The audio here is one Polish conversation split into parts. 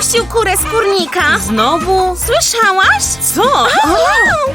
wypuścił kurę z kurnika. Znowu? Słyszałaś? Co? Wow!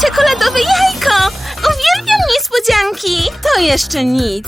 Czekoladowe jajko! Uwielbiam niespodzianki! To jeszcze nic.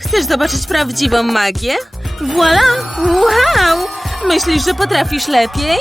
Chcesz zobaczyć prawdziwą magię? Voila! Wow! Myślisz, że potrafisz lepiej?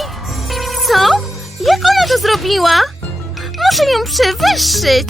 Co? Jak ona to zrobiła? Muszę ją przewyższyć!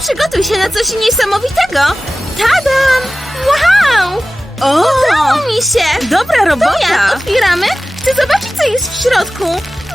Przygotuj się na coś niesamowitego! Tadam! Wow! O! Udało mi się! Dobra To robota! jak? Otwieramy? Chcę zobaczyć, co jest w środku!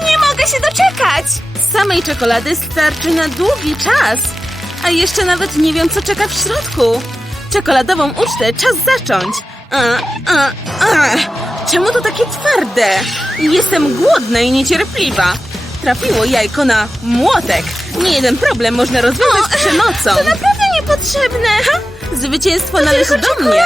Nie mogę się doczekać! Samej czekolady starczy na długi czas. A jeszcze nawet nie wiem, co czeka w środku. Czekoladową ucztę czas zacząć. A, a, a. Czemu to takie twarde? Jestem głodna i niecierpliwa. Trafiło jajko na młotek. Nie jeden problem można rozwiązać O, przemocą. To naprawdę niepotrzebne! Zwycięstwo należy do mnie.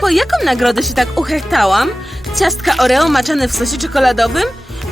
Po jaką nagrodę się tak uchechtałam? Ciastka Oreo maczane w sosie czekoladowym?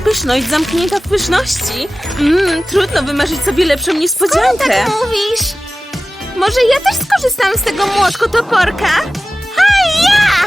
Pyszność zamknięta w pyszności. Mmm, trudno wymarzyć sobie lepszą Skoro niespodziankę. tak mówisz? Może ja też skorzystam z tego młotko-toporka? Hej, ja!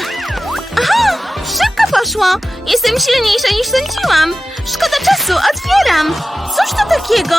Aha, szybko poszło! Jestem silniejsza niż sądziłam! Szkoda czasu, otwieram! Cóż to takiego?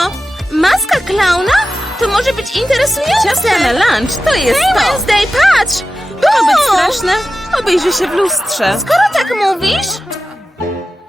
Maska klauna? To może być interesujące! Ciastka na lunch to jest Hej, to. Wednesday, patrz! To ma być straszne. Obejrzyj się w lustrze. Skoro tak mówisz...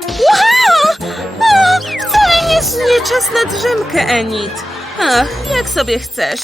Wow! O, wcale nie... Nie czas na drzemkę, Enid. Ach, jak sobie chcesz.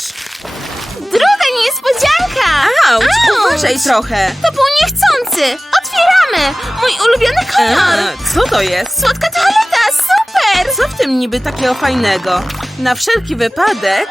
Druga niespodzianka! Auć, Auć! uważaj trochę. To był niechcący! Otwieramy! Mój ulubiony kolor! A, co to jest? Słodka toaleta! Super! Co w tym niby takiego fajnego? Na wszelki wypadek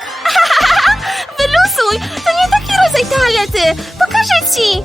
Wyluzuj! To nie taki rodzaj toalety! Pokażę ci!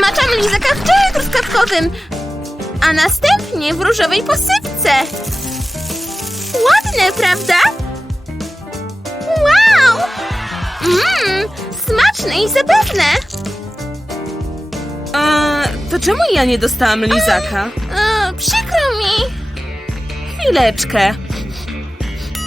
Maczamy lizaka w czele truskawkowym, a następnie w różowej posypce. Ładne, prawda? Wow! Mmm, smaczne i zabawne! A, to czemu ja nie dostałam lizaka? E, przykro mi! Chwileczkę.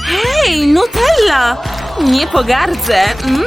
Hej, Nutella! Nie pogardzę. Mm.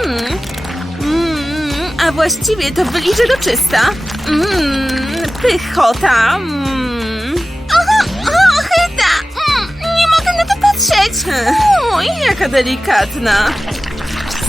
Mm, a właściwie to wyliżę do czysta. Mm, pychota. Mm. Oho, chyta! Mm, nie mogę na to patrzeć! Uj, jaka delikatna.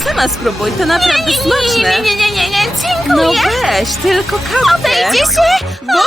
Sama spróbuj, to naprawdę Nie, smaczne. nie, nie, nie, nie, nie, No dziękuję! weź, tylko kapkę. Odejdzie się! Bo...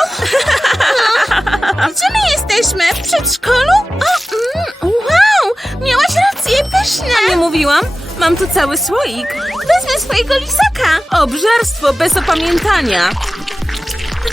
Gdzie my jesteśmy? W przedszkolu? O, mm, wow! Miałaś rację, pyszne! Nie mówiłam? Mam tu cały słoik. Wezmę swojego lisaka! Obżarstwo bez opamiętania.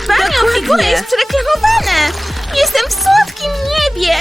Dbanie o figurę jest przereklamowane! Jestem w słodkim niebie!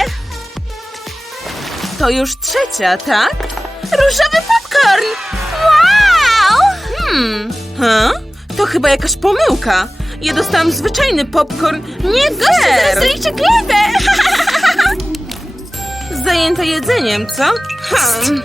To już trzecia, tak? Różowy popcorn! Wow! Hmm, ha? To chyba jakaś pomyłka. Ja dostałam zwyczajny popcorn, nie Goście zaraz fair. zaliczę glebę! Zajęte jedzeniem, co? Hmm.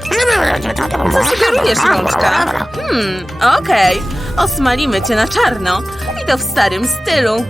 Co sugerujesz, rączka? Hmm, okej. Osmalimy cię na czarno. I to w starym stylu.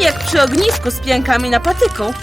Jak przy ognisku z piankami na patyku.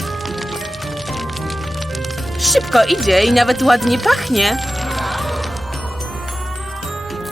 Szybko idzie i nawet ładnie pachnie.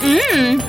Mmm,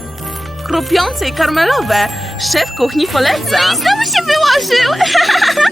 krupiące i karmelowe. Szef kuchni poleca. I znowu się wyłożył!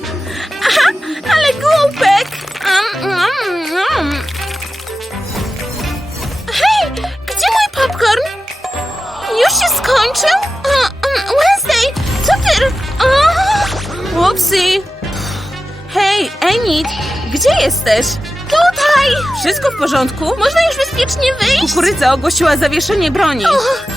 porządku? Można już bezpiecznie wyjść? Kukurydza ogłosiła zawieszenie broni. O,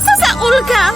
co za ulga!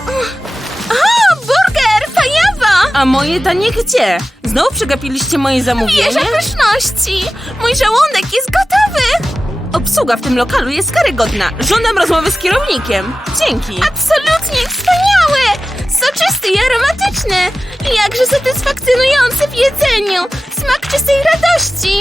O, burger! Fajawa! A moje danie gdzie? Znowu przegapiliście moje zamówienie? Wieża pyszności! Mój żołądek jest gotowy! Obsługa w tym lokalu jest karygodna. Żądam rozmowy z kierownikiem. Dzięki. Absolutnie wspaniały! Soczysty i aromatyczny! Jakże satysfakcjonujący w jedzeniu! Smak czystej radości!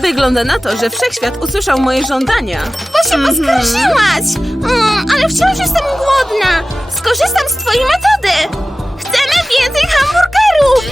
Wygląda na to, że wszechświat usłyszał moje żądania. Bo się poskarżyłaś! Mm, ale wciąż jestem głodna! Skorzystam z twojej metody! Chcemy więcej hamburgerów!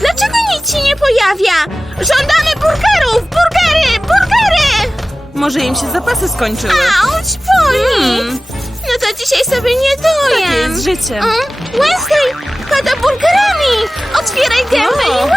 Dlaczego nic się nie pojawia? Żądamy burgerów! Burgery! Burgery! Może im się zapasy skończyły. Auć, boli! Mm. No to dzisiaj sobie nie dojem. Takie jest życie. Mm, Wednesday, pada burgerami! Otwieraj gębę i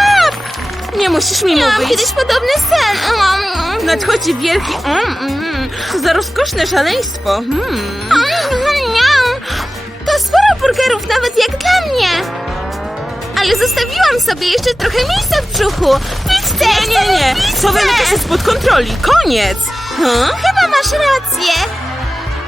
Nie musisz mi Miałam mówić. kiedyś podobny sen. Mm. Nadchodzi wielki... Mm, mm, co za rozkoszne szaleństwo. Mm. To sporo burgerów, nawet jak dla mnie. Ale zostawiłam sobie jeszcze trochę miejsca w brzuchu. Pizzę! Nie, nie, nie. To wymyka się spod kontroli. Koniec. Huh? Chyba masz rację.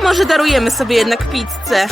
Może darujemy sobie jednak pizzę.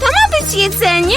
To ma być jedzenie?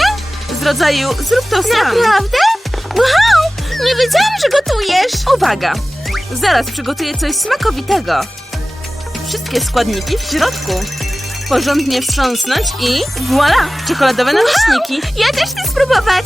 Z rodzaju zrób to sam. Naprawdę? Wow! Nie wiedziałam, że gotujesz. Uwaga! Zaraz przygotuję coś smakowitego. Wszystkie składniki w środku. Porządnie wstrząsnąć i voilà! Czekoladowe naleśniki. Ja też chcę spróbować.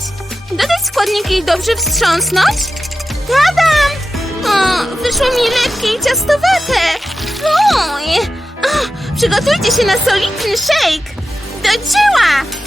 Dodać składniki i dobrze wstrząsnąć? Tadam! O, wyszło mi lekkie i ciastowate. Fuj. O, przygotujcie się na solidny shake. Do dzieła!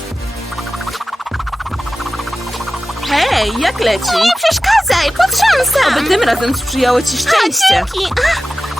Hej, jak leci? Nie przeszkadzaj, potrząsam. Oby tym razem sprzyjało ci A, szczęście. dzięki.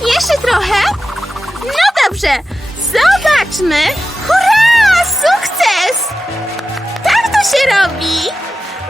A, jeszcze trochę? No dobrze, zobaczmy. Hurra! Sukces! Tak to się robi.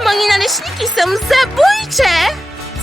Moje naleśniki są zabójcze.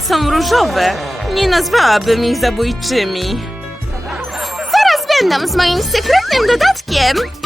Są różowe. Nie nazwałabym ich zabójczymi. Zaraz będą z moim sekretnym dodatkiem.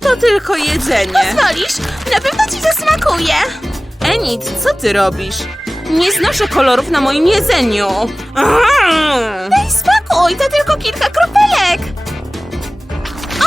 To tylko jedzenie. Pozwolisz? Na pewno ci zasmakuje. Enid, co ty robisz? Nie znoszę kolorów na moim jedzeniu. Daj spokój, to tylko kilka kropelek. O,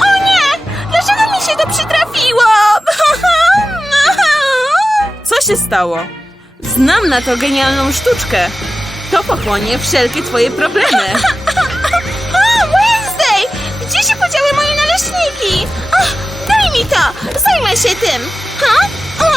o nie! Dlaczego mi się to przytrafiło? Co się stało? Znam na to genialną sztuczkę. To pochłonie wszelkie twoje problemy. O, Wednesday! Gdzie się naleśniki? O, daj mi to! Zajmę się tym! Ha? O,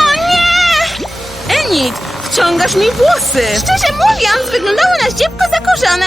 o nie! Enid, wciągasz mi włosy. Szczerze mówiąc, wyglądało na zdziebko zakurzone.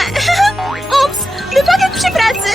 Ups, wypadek przy pracy.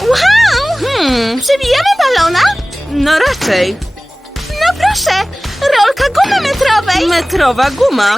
Wow! Hmm, Przebijamy balona? no raczej. No proszę, rolka gumy metrowej. Metrowa guma.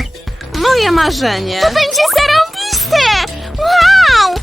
Moje marzenie. To będzie zarąbiste! Wow!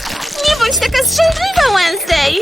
Nie bądź taka zrzędliwa, Wednesday!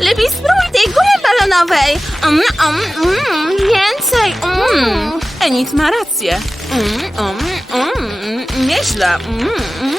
Lepiej spróbuj tej gumy balonowej! Mm, mm, mm, więcej! Mm. Mm, Enid ma rację. Mm, mm, mm, nieźle. Mm, mm.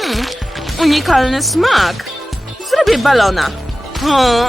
Unikalny smak. Zrobię balona. O,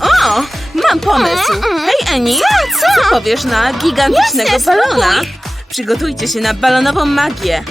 o, mam pomysł. Hej Enid, Co, co? co powiesz na gigantycznego Jasne, balona? spróbuj. Przygotujcie się na balonową magię.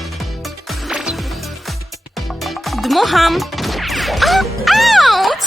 Dmucham.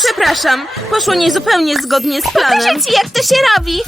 Przepraszam, poszło niezupełnie zgodnie z planem. Pokażę ci, jak to się robi!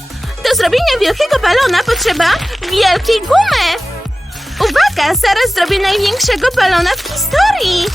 Do zrobienia wielkiego balona potrzeba wielkiej gumy! Uwaga, zaraz zrobię największego balona w historii!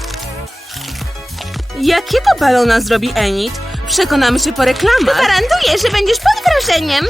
Jakiego balona zrobi Enid? Przekonamy się po reklamach. Gwarantuję, że będziesz pod wrażeniem!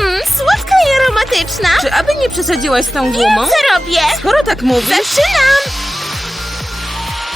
Mmm, słodka i aromatyczna! Czy aby nie przesadziłaś z tą gumą? co robię! Skoro tak mówisz, Zaczynam!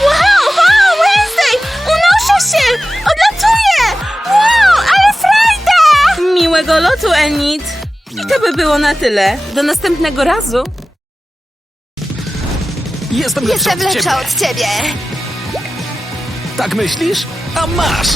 Wow, miłego lotu, Enid. I to by było na tyle. Do następnego razu. Jestem lepsza Jestem od lepsza ciebie. od ciebie. Tak myślisz? A masz!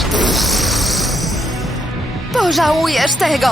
Pożałujesz tego.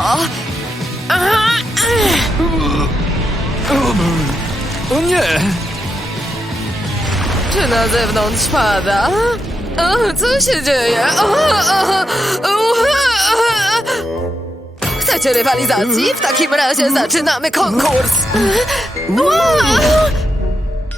O nie! Czy na zewnątrz pada? O, co się dzieje? O, o, o, Chcecie rywalizacji? W takim razie zaczynamy konkurs.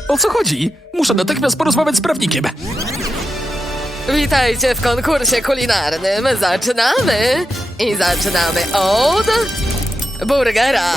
O co chodzi? Muszę natychmiast porozmawiać z prawnikiem. Witajcie w konkursie kulinarnym. Zaczynamy. I zaczynamy od... Burgera.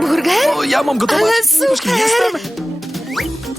Burger? O, ja mam gotować. Ale Już kim super! jestem.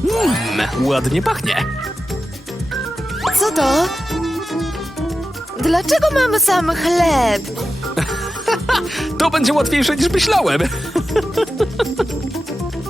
Mmm, ładnie pachnie. Co to? Dlaczego mam sam chleb? To będzie łatwiejsze niż myślałem.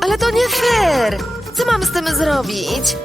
Ale to nie fair! Co mam z tym zrobić?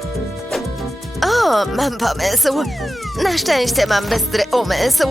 O, mam pomysł. Na szczęście mam bystry umysł.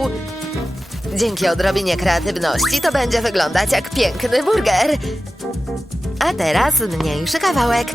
Dzięki odrobinie kreatywności to będzie wyglądać jak piękny burger. A teraz mniejszy kawałek.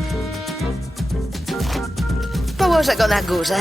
Położę go na górze.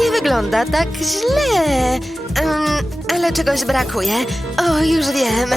Nie wygląda tak źle. Ym, ale czegoś brakuje. O, już wiem.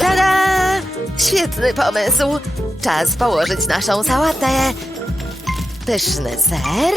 Tada! Świetny pomysł. Czas położyć naszą sałatę. Pyszny ser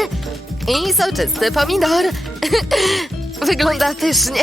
i soczysty pomidor. Wygląda pysznie.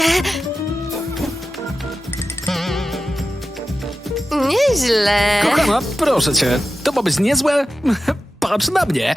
Nieźle. Kochana, proszę cię, to ma być niezłe? Patrz na mnie.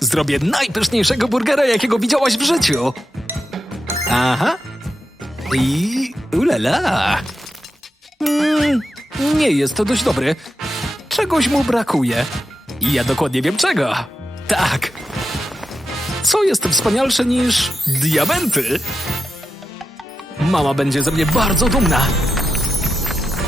Zrobię najpyszniejszego burgera, jakiego widziałaś w życiu. Aha. I ulala. Mm, nie jest to dość dobry. Czegoś mu brakuje. I ja dokładnie wiem czego. Tak. Co jest wspanialsze niż diamenty? Mama będzie ze mnie bardzo dumna.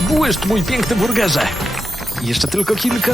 Błyszcz, mój piękny burgerze. Jeszcze tylko kilka...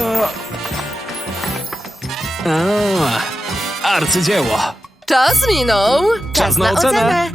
A, arcydzieło. Czas minął. Czas na ocenę.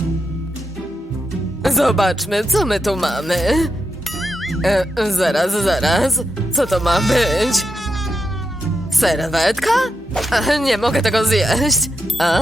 Zobaczmy, co my tu mamy. E, zaraz, zaraz. Co to ma być? Serwetka? A, nie mogę tego zjeść. A,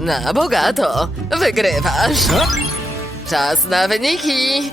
na bogato. Wygrywasz. A, Czas na wyniki.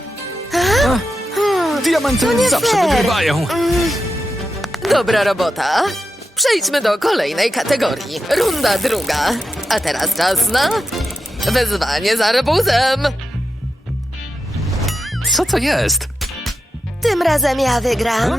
diamenty zawsze fair. wygrywają. Dobra robota. Przejdźmy do kolejnej kategorii. Runda druga. A teraz czas na wyzwanie z arbuzem. Co to jest? Tym razem ja wygram.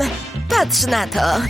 Patrz na to.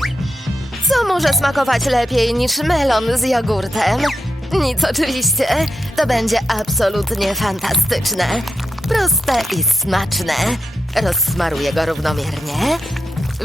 Co może smakować lepiej niż melon z jogurtem? Nic oczywiście. To będzie absolutnie fantastyczne. Proste i smaczne. Rozsmaruję go równomiernie.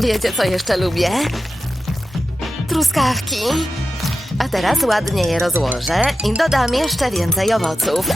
Wiecie, co jeszcze lubię? Truskawki. A teraz ładnie je rozłożę i dodam jeszcze więcej owoców.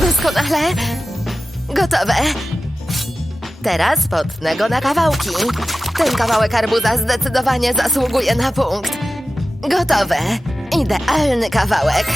Doskonale. Gotowe. Teraz potnę go na kawałki. Ten kawałek arbuza zdecydowanie zasługuje na punkt. Gotowe. Idealny kawałek.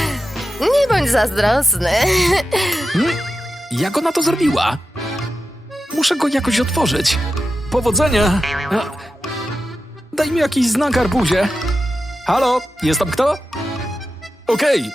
Nie bądź zazdrosny. Jak ona to zrobiła? Muszę go jakoś otworzyć. Powodzenia. A, daj mi jakiś znak, arbuzie. Halo, jest tam kto? Okej.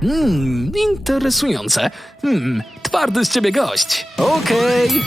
Hmm, interesujące. Hmm, twardy z ciebie gość. Okej.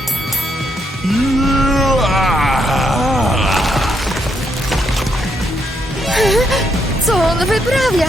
Co on wyprawia?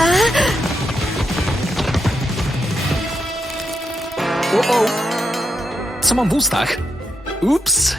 O, o. Co mam w ustach? Ups.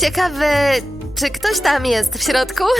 Ciekawe, czy ktoś tam jest w środku?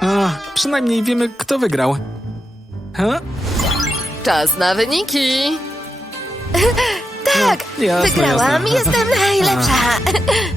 A, przynajmniej wiemy, kto wygrał. Ha? Czas na wyniki. Tak, jasne, wygrałam. jasne. Jestem najlepsza.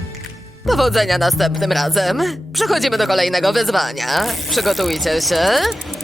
Powodzenia następnym razem. Przechodzimy do kolejnego wyzwania. Przygotujcie się.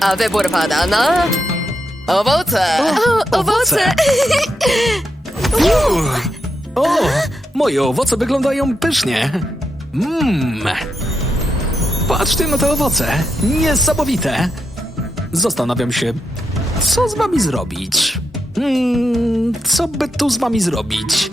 A wybór pada na... Owoce. O, owoce. O, moje owoce wyglądają pysznie. Mmm. Patrzcie na te owoce. Niesamowite. Zastanawiam się, co z wami zrobić. Hmm, co by tu z wami zrobić?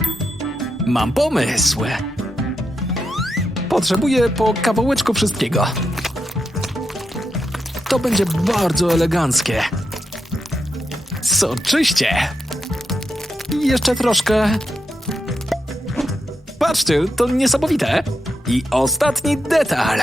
Mam pomysł. Potrzebuję po kawałeczku wszystkiego. To będzie bardzo eleganckie. Soczyście. Jeszcze troszkę. Patrzcie, to niesamowite. I ostatni detal.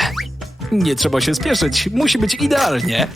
Nie trzeba się spieszyć, musi być idealnie.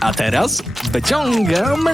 A teraz wyciągam.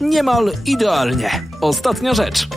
Niemal idealnie. Ostatnia rzecz.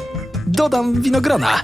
Dodam winogrona.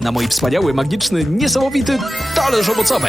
Na mój wspaniały, magiczny, niesamowity talerz owocowy.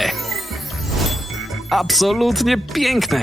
Absolutnie piękny.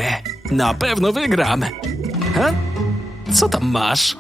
Na pewno wygram. He? Co tam masz?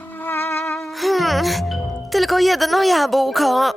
Tylko jedno jabłko.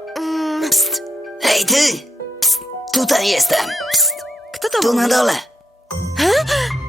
Hej ty! Psst, tutaj jestem. Psst, kto to tu na mówi? dole.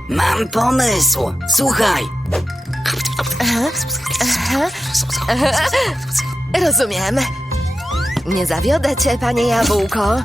Mam pomysł. Słuchaj. Rozumiem. Nie zawiodę cię, panie jabłko.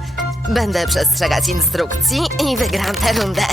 Będę przestrzegać instrukcji i wygram tę rundę.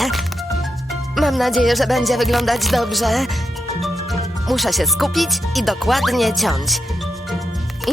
Mam nadzieję, że będzie wyglądać dobrze. Muszę się skupić i dokładnie ciąć.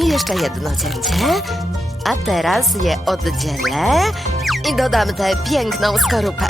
I jeszcze jedno cięcie. A teraz je oddzielę i dodam tę piękną skorupę.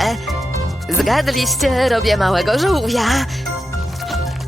Zgadliście, robię małego żółwia.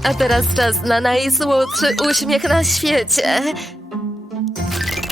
A teraz czas na najsłodszy uśmiech na świecie.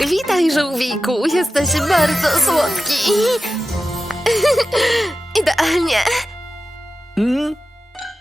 Witaj, żółwiku. Jesteś bardzo słodki. Idealnie. Mm?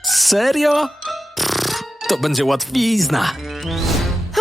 Serio? Pff, to będzie łatwizna.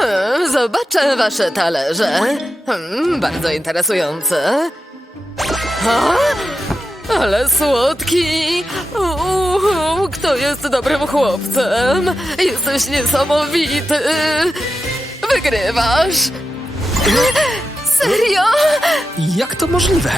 Hmm, zobaczę wasze talerze. Hmm, bardzo interesujące. A? Ale słodki! Uuu, kto jest dobrym chłopcem? Jesteś niesamowity! Wygrywasz! Serio? Jak to możliwe?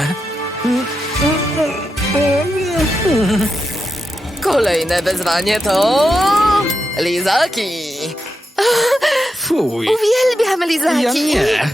Kolejne wyzwanie to... Lizaki! Fuj. Uwielbiam lizaki! Ja nie.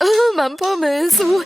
O, mam pomysł.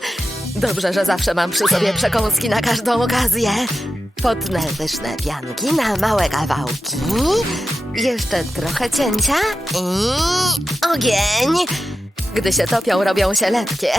Dobrze, że zawsze mam przy sobie przekąski na każdą okazję. Potnę pyszne pianki na małe kawałki. Jeszcze trochę cięcia i ogień. Gdy się topią, robią się lepkie.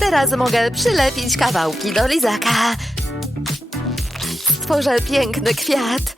Teraz mogę przylepić kawałki do lizaka. Stworzę piękny kwiat.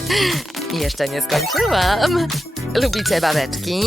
Jeszcze nie skończyłam. Lubicie babeczki?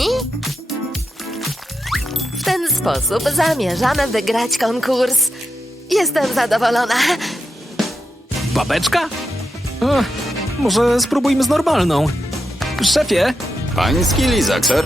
W ten sposób zamierzam wygrać konkurs. Jestem zadowolona. Babeczka? Ech, może spróbujmy z normalną. Szefie, Pański lizak, ser.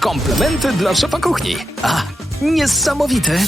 komplementy dla szefa kuchni. A, niesamowite.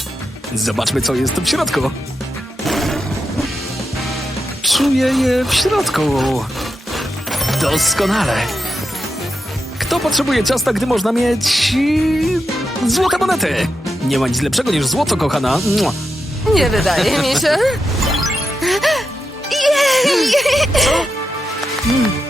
Zobaczmy, co jest w środku. Czuję je w środku. Doskonale. Kto potrzebuje ciasta, gdy można mieć... yy, złote monety? Nie ma nic lepszego niż złoto, kochana. Nie wydaje mi się. Jej!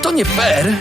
To nie fair.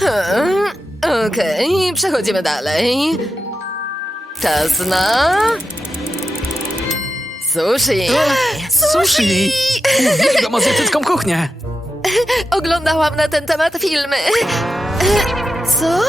Hmm, Okej, przechodzimy dalej. Czas na... Sushi. Sushi! Uwielbiam azjatycką kuchnię. Oglądałam na ten temat filmy. Co?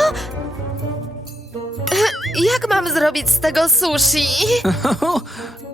Jak mam zrobić z tego sushi?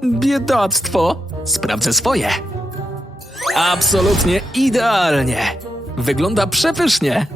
Biedactwo. Sprawdzę swoje. Absolutnie idealnie. Wygląda przepysznie.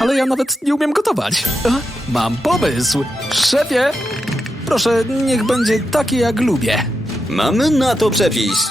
Ale ja nawet nie umiem gotować. Mam pomysł. Szefie, proszę, niech będzie takie jak lubię. Mamy na to przepis.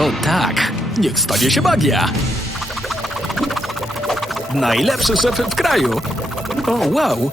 O tak, niech stanie się magia. Najlepszy szef w kraju. O, wow.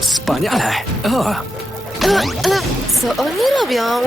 Wspaniale. O, Co oni robią?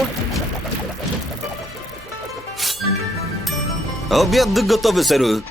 Obiad gotowy, seru.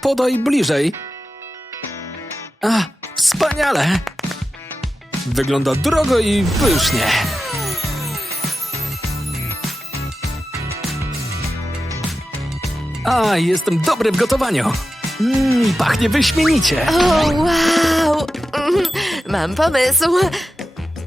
Podaj bliżej. A, wspaniale! Wygląda drogo i pysznie. A, jestem dobry w gotowaniu. Mmm, pachnie wyśmienicie. O, wow! Mhm, Mam pomysł.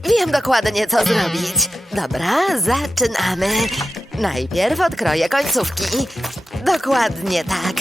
Wiem dokładnie, co zrobić. Dobra, zaczynamy. Najpierw odkroję końcówki. Dokładnie tak.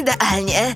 Idealnie.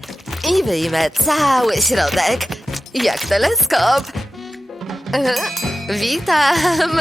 I wyjmę cały środek. Jak teleskop. Mhm, Witam.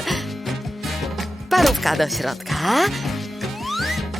Parówka do środka.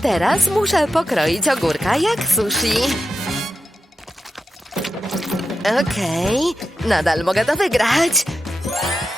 Teraz muszę pokroić ogórka jak sushi. Okej, nadal mogę to wygrać.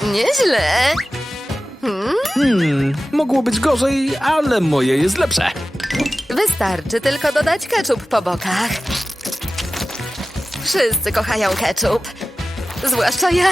Nieźle. Hmm, mogło być gorzej, ale moje jest lepsze. Wystarczy tylko dodać ketchup po bokach. Wszyscy kochają ketchup. Zwłaszcza ja.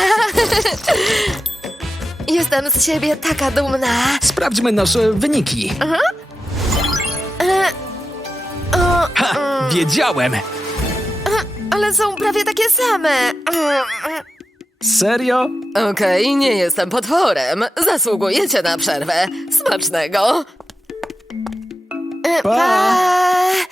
Jestem z siebie taka dumna. Sprawdźmy nasze wyniki. O, Ha, wiedziałem. ale są prawie takie same. Serio? Okej, nie jestem potworem. Zasługujecie na przerwę. Smacznego. E, Pa. Pa.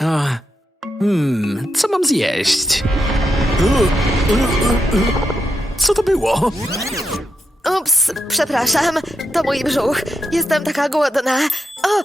A, Hmm, co mam zjeść? Co to było? Ups, przepraszam. To mój brzuch. Jestem taka głodna. O,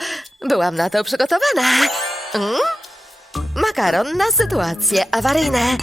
byłam na to przygotowana. Mm? Makaron na sytuacje awaryjne.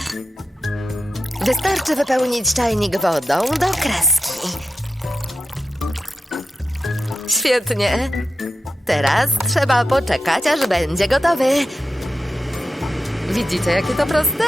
Wystarczy wypełnić czajnik wodą do kreski. Świetnie. Teraz trzeba poczekać, aż będzie gotowy. Widzicie, jakie to proste?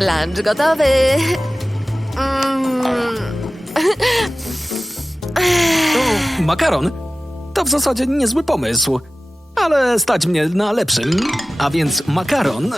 Lunch gotowy. Mm, Makaron? To w zasadzie niezły pomysł. Ale stać mnie na lepszym. A więc makaron.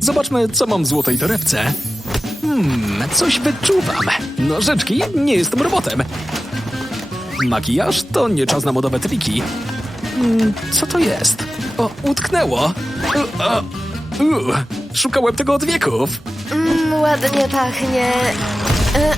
Zobaczmy, co mam w złotej torebce. Hmm, coś wyczuwam. Nożyczki, nie jestem robotem. Makijaż to nie czas na modowe triki. Hmm, co to jest? O, utknęło. U, o, u, szukałem tego od wieków. mm, ładnie pachnie. E,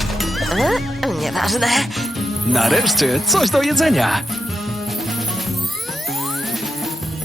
e, nieważne. Nareszcie coś do jedzenia.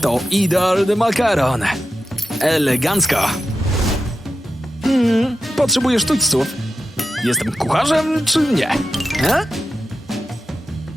To idealny makaron. Elegancko. Hmm, potrzebuję sztućców. Jestem kucharzem, czy nie? E?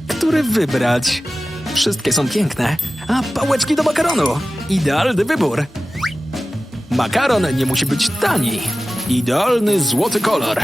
Który wybrać? Wszystkie są piękne. A pałeczki do makaronu. Idealny wybór. Makaron nie musi być tani. Idealny złoty kolor.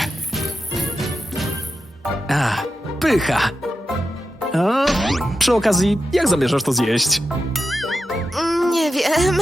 A, pycha. A, przy okazji, jak zamierzasz to zjeść? Nie wiem.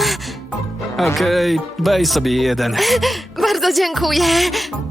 Okej, weź sobie jeden. Bardzo dziękuję.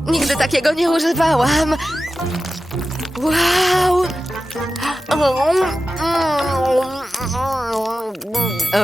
Nigdy takiego nie używałam. Wow.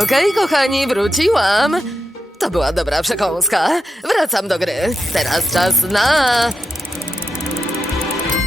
Okej, kochani, wróciłam. To była dobra przekąska. Wracam do gry. Teraz czas na...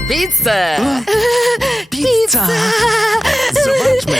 Pizzę! Pizza! Zobaczmy.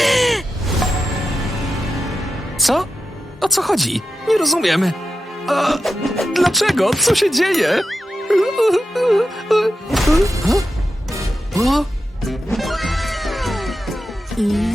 Co? O co chodzi? Nie rozumiem. A, dlaczego? Co się dzieje? O?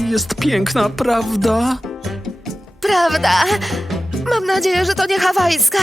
Jest piękna, prawda? Prawda? Mam nadzieję, że to nie hawajska.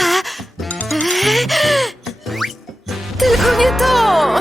Tylko nie to!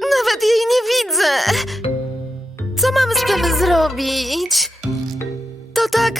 Nawet jej nie widzę. Co mam z tym zrobić? To tak.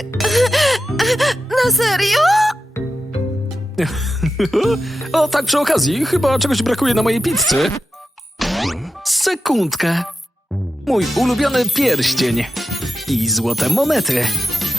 Na serio? O, tak przy okazji, chyba czegoś brakuje na mojej pizzy. Sekundkę. Mój ulubiony pierścień. I złote monety.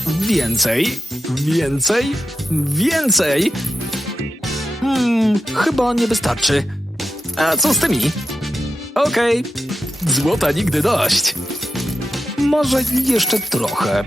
Więcej, więcej, więcej. Hmm, chyba nie wystarczy. A co z tymi? Okej, złota nigdy dość. Może jeszcze trochę.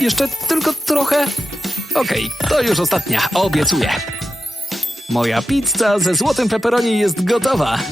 Jeszcze tylko trochę. Okej, to już ostatnia, obiecuję. Moja pizza ze złotym pepperoni jest gotowa.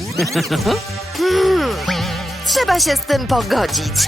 Trzeba się z tym pogodzić.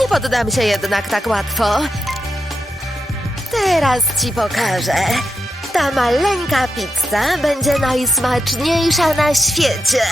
Nie poddam się jednak tak łatwo. Teraz ci pokażę. Ta maleńka pizza będzie najsmaczniejsza na świecie.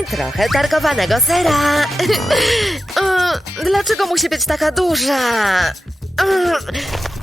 I trochę tarkowanego sera. Dlaczego musi być taka duża?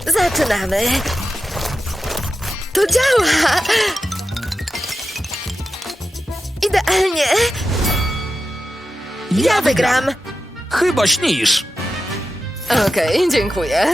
Zaczynamy. To działa. Idealnie. Ja wygram. Chyba śnisz. Okej, dziękuję.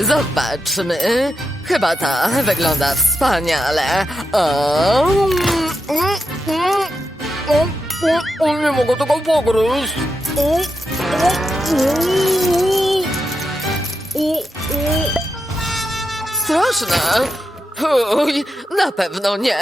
Zobaczmy. Chyba ta wygląda wspaniale. O, mm, mm, o, o, o, nie mogę tego pogryźć. O, o, o, o, o. Straszne. Uj, na pewno nie.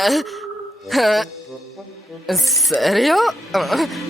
Serio?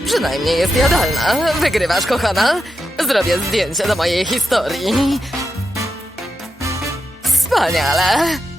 Przynajmniej jest jadalna. Wygrywasz, kochana. Zrobię zdjęcie do mojej historii. Wspaniale.